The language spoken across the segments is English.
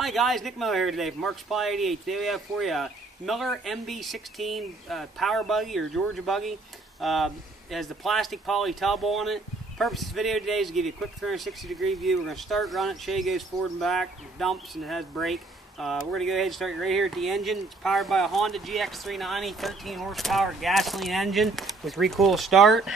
Hi guys, Nick Miller here today from Mark Supply 88. Today we have for you a Miller MB16 uh, power buggy or Georgia buggy. Um, it has the plastic poly tub on it. Purpose of this video today is to give you a quick 360 degree view. We're going to start, run it, show you goes forward and back, it dumps and it has brake. Uh, we're going to go ahead and start right here at the engine. It's powered by a Honda GX390 13 horsepower gasoline engine with recoil start.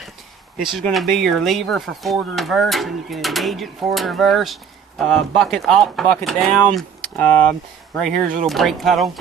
This is going to be your lever for forward and reverse and you can engage it forward and reverse. Uh, bucket up, bucket down. Um, right here's a little brake pedal.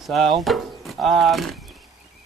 So, um,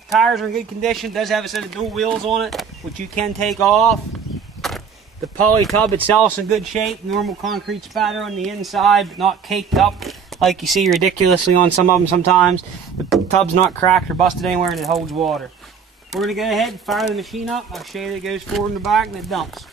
tires are in good condition. It does have a set of dual wheels on it, which you can take off. The poly tub itself is in good shape. Normal concrete spatter on the inside, but not caked up like you see ridiculously on some of them sometimes. The tub's not cracked or busted anywhere and it holds water. We're going to go ahead and fire the machine up. I'll show you that it goes forward and back and it dumps.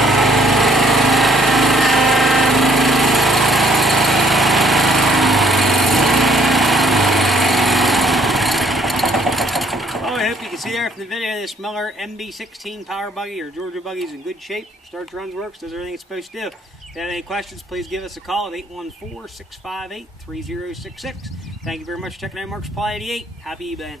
I hope you can see there from the video this Miller MB16 power buggy or Georgia buggy is in good shape. Starts, runs, works, does everything it's supposed to do. If you have any questions, please give us a call at 814-658-3066. Thank you very much for checking out Mark Supply 88. Happy eBay.